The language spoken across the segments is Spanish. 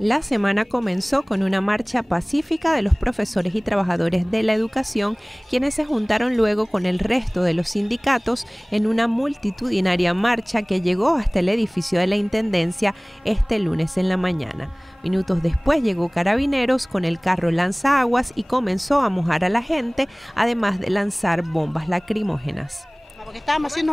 La semana comenzó con una marcha pacífica de los profesores y trabajadores de la educación, quienes se juntaron luego con el resto de los sindicatos en una multitudinaria marcha que llegó hasta el edificio de la Intendencia este lunes en la mañana. Minutos después llegó Carabineros con el carro lanzaguas y comenzó a mojar a la gente, además de lanzar bombas lacrimógenas porque estábamos haciendo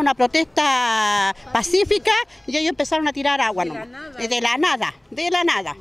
una protesta pacífica y ellos empezaron a tirar agua. De, la, nada. de la nada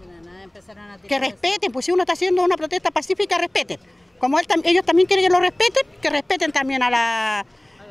que respeten, pues si uno está haciendo una protesta pacífica, respeten. Como ellos también quieren que lo respeten, que respeten también a la,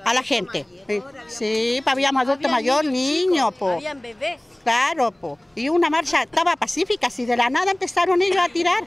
a la gente. Sí, habíamos adulto mayor, niños, pues. Habían bebés. Claro, pues. Y una marcha estaba pacífica, si de la nada empezaron ellos a tirar.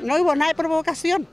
No hubo nada de provocación.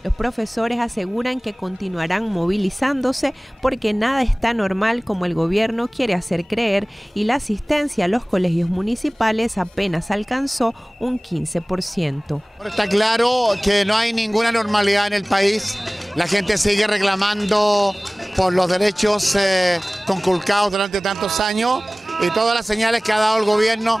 Los profesores aseguran que continuarán movilizándose porque nada está normal como el gobierno quiere hacer creer y la asistencia a los colegios municipales apenas alcanzó un 15%. Está claro que no hay ninguna normalidad en el país. La gente sigue reclamando por los derechos eh, conculcados durante tantos años y todas las señales que ha dado el gobierno,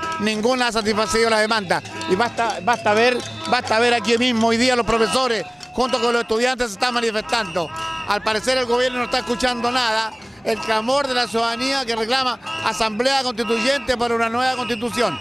ninguna ha satisfacido la demanda. Y basta, basta, ver, basta ver aquí mismo hoy día los profesores junto con los estudiantes se están manifestando. Al parecer el gobierno no está escuchando nada. El clamor de la ciudadanía que reclama asamblea constituyente para una nueva constitución.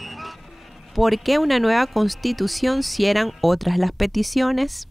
¿Por qué una nueva constitución si eran otras las peticiones?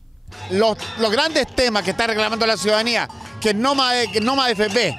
Los, grandes temas que está reclamando la ciudadanía, que no más, que no más FP,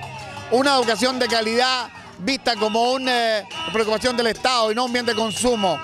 una educación de calidad vista como una eh, preocupación del Estado y no un bien de consumo,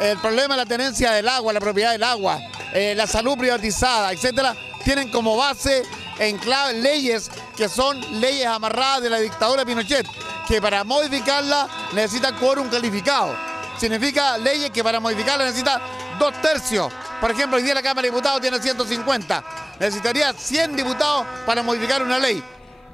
el problema de la tenencia del agua, la propiedad del agua, eh, la salud privatizada, etcétera, tienen como base en clave leyes que son leyes amarradas de la dictadura de Pinochet, que para modificarla necesita quórum calificado. Significa leyes que para modificarla necesita dos tercios. Por ejemplo, hoy día la Cámara de Diputados tiene 150. Necesitaría 100 diputados para modificar una ley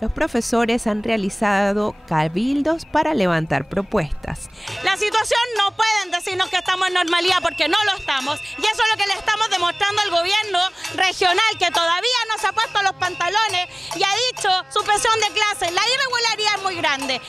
los profesores han realizado cabildos para levantar propuestas. La situación no pueden decirnos que estamos en normalidad porque no lo estamos y eso es lo que le estamos demostrando al gobierno regional que todavía no se ha puesto los pantalones y ha dicho suspensión de clases. La irregularidad es muy grande.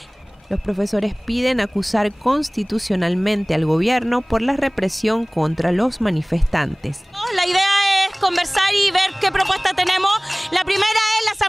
Los profesores piden acusar constitucionalmente al gobierno por la represión contra los manifestantes. La idea es conversar y ver qué propuesta tenemos. La primera es la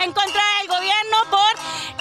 en contra del gobierno por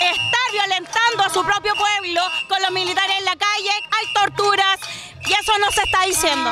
estar violentando a su propio pueblo con los militares en la calle, hay torturas y eso no se está diciendo.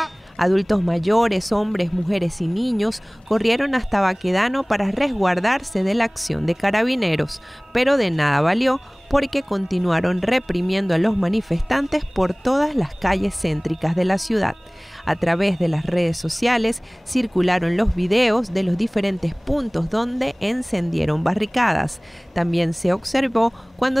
Adultos mayores, hombres, mujeres y niños corrieron hasta Baquedano para resguardarse de la acción de carabineros, pero de nada valió porque continuaron reprimiendo a los manifestantes por todas las calles céntricas de la ciudad. A través de las redes sociales circularon los videos de los diferentes puntos donde encendieron barricadas. También se observó cuando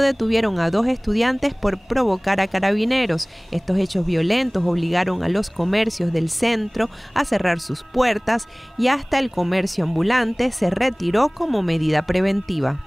detuvieron a dos estudiantes por provocar a carabineros. Estos hechos violentos obligaron a los comercios del centro a cerrar sus puertas y hasta el comercio ambulante se retiró como medida preventiva.